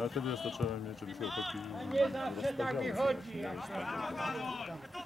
No ale to wiesz, to mieć, żeby się chłopaki Nie zawsze tak rozstawiały. wychodzi.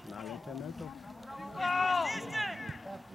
No ale ten to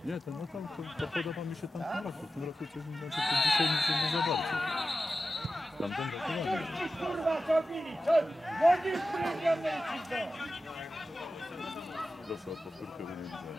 Nie, to, no tam, to, to podoba mi się tam w tym roku. W tym roku coś, znaczy to dzisiaj nic nie za bardzo. Tamten roku ładnie. Ci kurwa zrobili, co? Wody wpływione ci to. Proszę o powtórkę, bo nie widziałem.